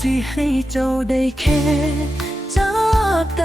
สิให้เจ้าได้แค่จากใด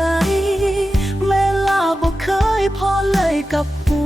เวลาบ่เคยพอเลยกับหั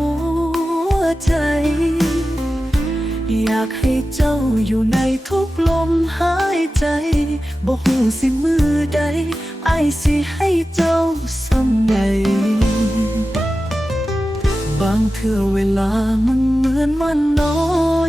วใจ อยากให้เจ้าอยู่ในทุกลมหายใจบ่หูสิมือใดไอสิให้เจ้าสำใดบางเทื่อเวลามันเหมือนมันน้อ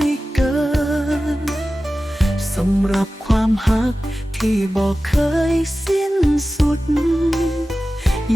ยเกินสำหรับความหัก ที่บอกเคยสิ้นสุด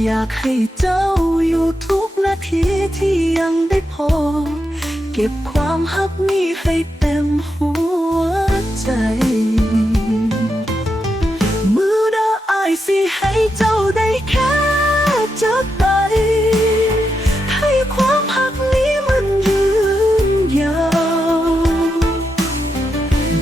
อยากให้เจ้าอยู่ทุกนาทีที่ยังได้พอเก็บความฮักนี้ให้เต็ม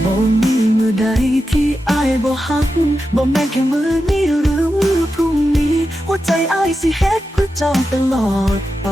บ่มีมือใดที่อายบ่หักบ่แม่นแค่มือนี้หรือมือพรุ่งนี้หัวใจอายสิเฮ็ดเพื่อเจ้าตลอดไป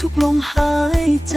ทุกลมหายใจ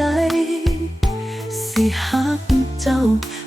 สิหักเจ้า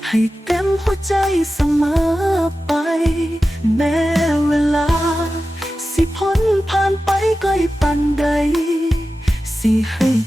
ให้เต็มหัวใจเสมอไป แม้เวลา สิพ้นผ่านไปไกลปันใด สิให้เจ้าให้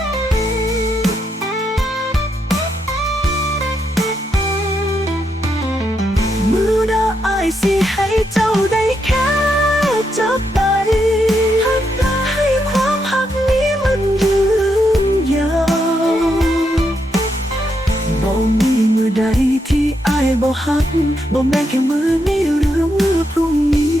ายบ่หักบ่แม่นแค่มือนี้หรือมือพรุ่งนี้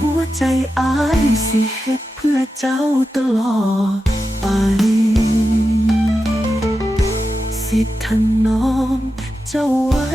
หัวใจอายสิเฮ็ดเพื่อเจ้าตลอดไป สิทนอมเจ้าไว้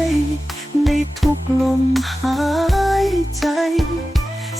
ในทุกลมหายใจ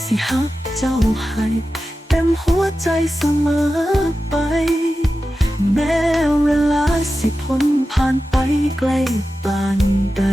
สิฮักเจ้าให้เต็มหัวใจเสมอไป แม้เวลาสิพ้นผ่านไปไกลปานใด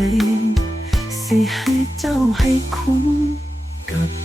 สิให้เจ้าให้คุ้มกับ